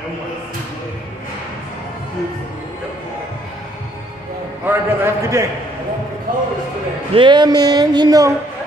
All right, brother. Have a good day. Yeah, man. You know.